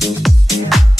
Thank you.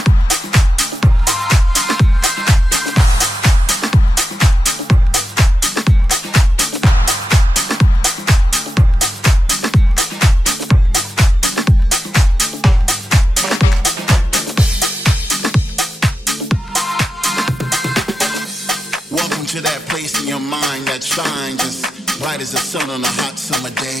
on a hot summer day.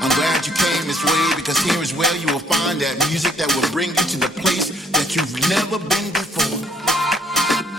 I'm glad you came this way because here is where you will find that music that will bring you to the place that you've never been before.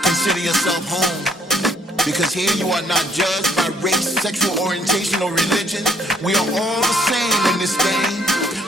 Consider yourself home because here you are not judged by race, sexual orientation, or religion. We are all the same in this game.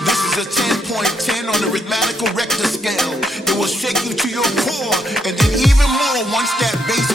This is a 10.10 on the rhythmical Richter scale. It will shake you to your core, and then even more once that bass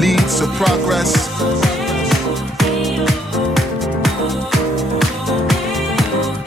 leads to progress.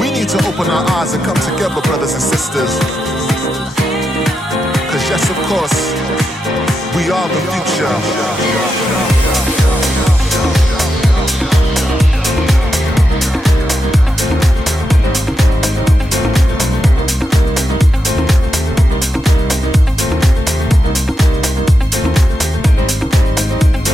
We need to open our eyes and come together, brothers and sisters. Cause yes, of course, we are the future.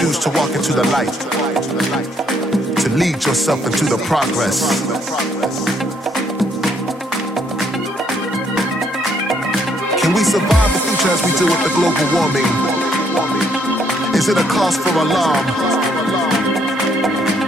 Choose to walk into the light, to lead yourself into the progress. Can we survive the future as we do with the global warming? Is it a cause for alarm?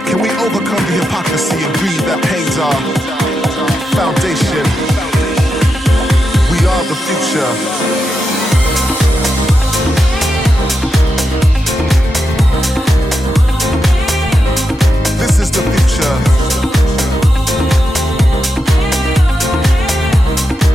Can we overcome the hypocrisy and greed that pains our foundation? We are the future. Is the future.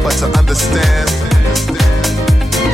But to understand,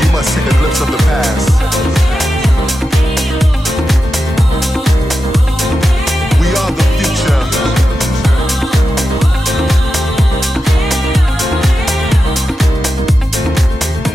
you must glimpse of the past. We are the future.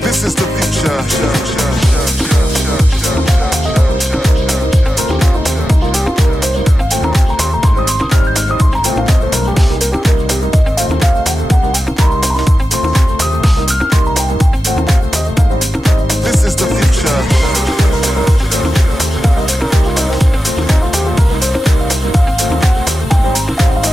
This is the future.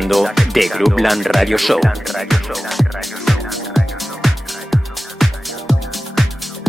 Escuchando The Groupland Radio Show.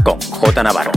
Con J Navarro.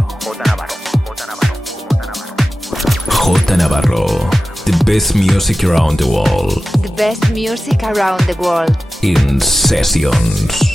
J Navarro. The best music around the world. The best music around the world. In sessions.